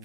ใน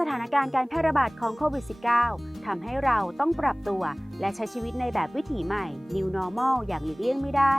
สถานการณ์การแพร่ระบาดของโควิด -19 ทำให้เราต้องปรับตัว และใช้ชีวิตในแบบวิถีใหม่ New Normal อย่างหลีกเลี่ยงไม่ได้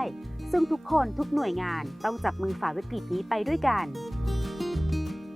ซึ่งทุกคนทุกหน่วยงานต้องจับมือฝ่าวิกฤตนี้ไปด้วยกัน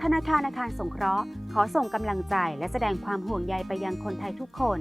ธนาคารอาคารสงเคราะห์ อส่งกำลังใจและแสดงความห่วงใยไปยังคนไทยทุกคน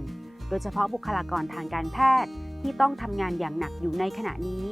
โดยเฉพาะบุคลากรทางการแพทย์ที่ต้องทำงานอย่างหนักอยู่ในขณะนี้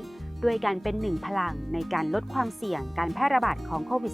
ด้วยการเป็นหนึ่งพลังในการลดความเสี่ยงการแพร่ระบาดของโควิด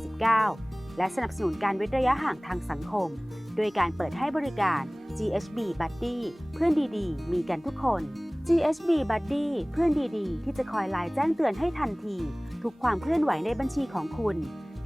-19 และสนับสนุนการเว้นระยะห่างทางสังคม โดยการเปิดให้บริการ GHB Buddy เพื่อนดีๆ มีกันทุกคน GHB Buddy เพื่อนดีๆ ที่จะคอยไลน์แจ้งเตือนให้ทันที ทุกความเคลื่อนไหวในบัญชีของคุณ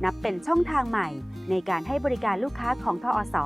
นับเป็นช่องทางใหม่ ในการให้บริการลูกค้าของทอส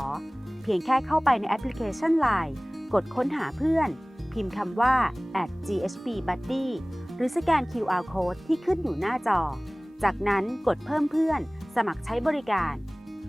เพียงแค่เข้าไปในแอปพลิเคชัน Line กดค้นหาเพื่อน พิมพ์คำว่า @GHB Buddy หรือสแกน QR Code ที่ขึ้นอยู่หน้าจอ จากนั้นกดเพิ่มเพื่อน สมัครใช้บริการ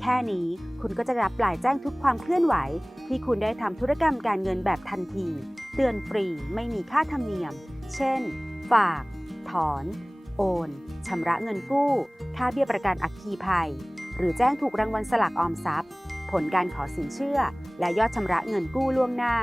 แค่นี้คุณก็จะรับปลายแจ้งทุกความเคลื่อนไหว ที่คุณได้ทำธุรกรรมการเงินแบบทันที เตือนฟรีไม่มีค่าธรรมเนียม เช่น ฝาก ถอน โอนชำระเงินกู้ ค่าเบี้ยประกันอัคคีภัย หรือแจ้งถูกรางวัลสลากออมทรัพย์ ผลการขอสินเชื่อ และยอดชำระเงินกู้ล่วงหน้า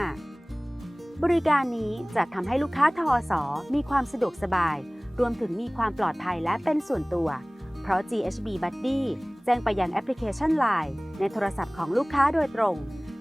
บริการนี้จะทำให้ลูกค้าทอสอมีความสะดวกสบาย รวมถึงมีความปลอดภัยและเป็นส่วนตัว เพราะ GHB Buddy แจ้งไปยังแอปพลิเคชัน Line ในโทรศัพท์ของลูกค้าโดยตรง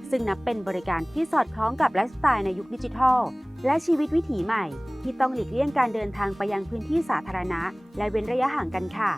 ซึ่งนับเป็นบริการที่สอดคล้องกับไลฟ์สไตล์ในยุคดิจิทัล และชีวิตวิถีใหม่ ที่ต้องหลีกเลี่ยงการเดินทางไปยังพื้นที่สาธารณะ และเว้นระยะห่างกันค่ะ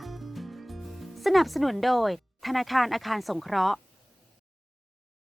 สนับสนุนโดย ธนาคารอาคารสงเคราะห์